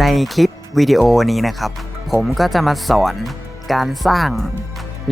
ในคลิปวิดีโอนี้นะครับ ผมก็จะมาสอนการสร้าง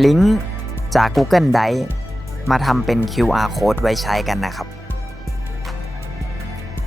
ลิงก์จาก Google Drive มาทำเป็น QR code ไว้ใช้กันนะครับ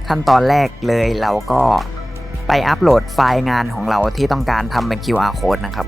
ขั้นตอนแรกเลยเราก็ไปอัปโหลดไฟล์งานของเราที่ต้องการทำเป็น QR code นะครับ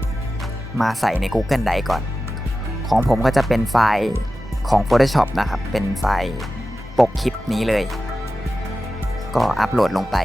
มาใส่ใน Google Drive ก่อน ของผมก็จะเป็นไฟล์ของ Photoshop นะครับ เป็นไฟล์ปกคลิปนี้เลย ก็อัปโหลดลงไป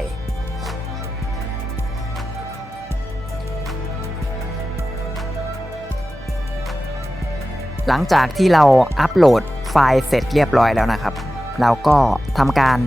หลังจากที่เราอัปโหลดไฟล์เสร็จเรียบร้อยแล้วนะครับ เราก็ทำการ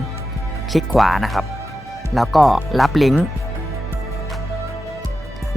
คลิกขวานะครับ แล้วก็รับลิงก์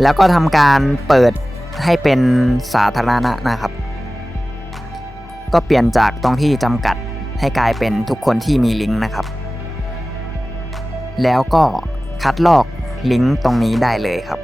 แล้วก็ทำการเปิดให้เป็นสาธารณะนะครับ ก็เปลี่ยนจากตรงที่จำกัดให้กลายเป็นทุกคนที่มีลิงก์นะครับ แล้วก็คัดลอกลิงก์ตรงนี้ได้เลยครับ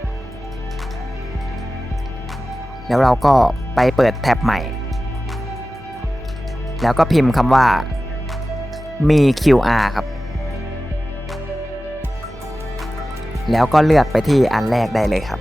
แล้วเราก็ไปเปิดแท็บใหม่ แล้วก็พิมพ์คำว่ามี QR ครับ แล้วก็เลือกไปที่อันแรกได้เลยครับ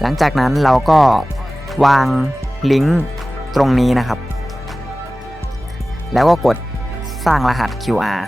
หลังจากนั้นเราก็วางลิงก์ตรงนี้นะครับ แล้วก็กดสร้างรหัส QR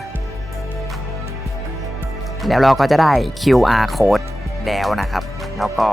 แล้วเราก็จะได้ QR code แล้วนะครับ แล้วก็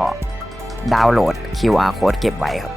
ดาวน์โหลด QR code เก็บไว้ครับ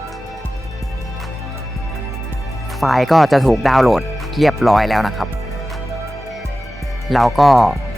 ไฟล์ก็จะถูกดาวน์โหลดเรียบร้อยแล้วนะครับ เราก็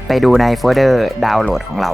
ไปดูในโฟลเดอร์ดาวน์โหลดของเรา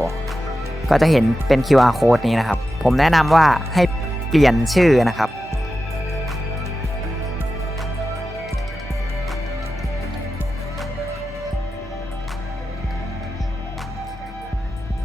ก็จะเห็นเป็น QR code นี้นะครับ ผมแนะนำว่าให้เปลี่ยนชื่อนะครับ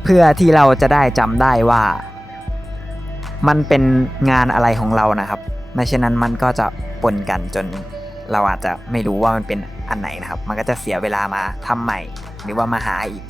เพื่อที่เราจะได้จำได้ว่า มันเป็นงานอะไรของเรานะครับ ไม่เช่นนั้นมันก็จะปนกันจนเราอาจจะไม่รู้ว่ามันเป็นอันไหนนะครับ มันก็จะเสียเวลามาทำใหม่ หรือว่ามาหาอีก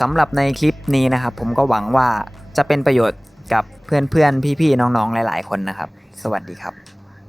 สำหรับในคลิปนี้นะครับ ผมก็หวังว่าจะเป็นประโยชน์กับเพื่อนๆ พี่ๆ น้องๆ หลาย ๆ คนนะครับ สวัสดีครับ